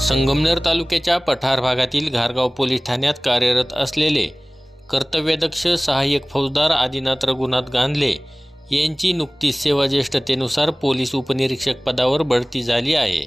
संगमनेर तालुक्याच्या पठार भागातील घारगाव पोलीस ठाण्यात कार्यरत असलेले कर्तव्यदक्ष सहाय्यक फौजदार आदिनाथ रघुनाथ गांधले यांची नुकतीच सेवाज्येष्ठतेनुसार पोलीस उपनिरीक्षक पदावर बढती झाली आहे.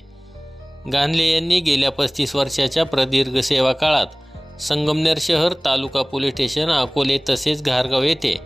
गांधले यांनी गेल्या पस्तीस वर्षाच्या प्रदीर्घ सेवा काळात संगमनेर शहर तालुका पोलीस स्टेशन अकोले तसेच घारगाव येथे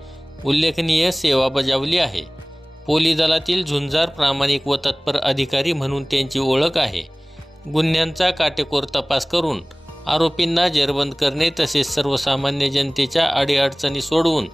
उल्लेखनीय सेवा बजावली आहे. पोलीस दलातील झुंजार प्रामाणिक व तत्पर अधिकारी म्हणून त्यांची ओळख आहे. गुन्ह्यांचा काटेकोर तपास करून आरोपींना जेरबंद करणे तसेच सर्वसामान्य जनतेच्या अडीअडचणी सोडवून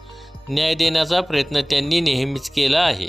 न्याय देण्याचा प्रयत्न त्यांनी नेहमीच केला आहे.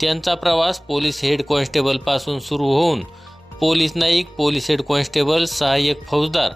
त्यांचा प्रवास पोलीस हेड कॉन्स्टेबलपासून सुरू होऊन police naik police head constable सहाय्यक फौजदार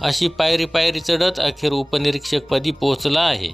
अशी पायरी पायरी चढत अखेर उपनिरीक्षकपदी पोहोचला आहे.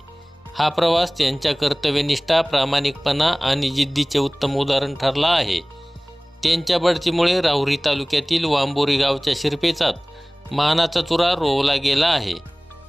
हा प्रवास त्यांच्या कर्तव्यनिष्ठा प्रामाणिकपणा आणि जिद्दीचे उत्तम उदाहरण ठरला आहे. त्यांच्या बढतीमुळे राहुरी तालुक्यातील वांबोरी गावच्या शिरपेचात मानाचा चुरा रोवला गेला आहे.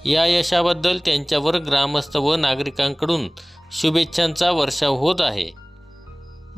या यशाबद्दल त्यांच्यावर ग्रामस्थ व नागरिकांकडून शुभेच्छांचा वर्षाव होत आहे.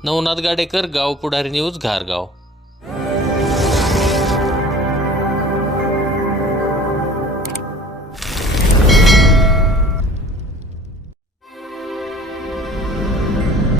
नवनाथ गाडेकर गाव पुढारी न्यूज घारगाव.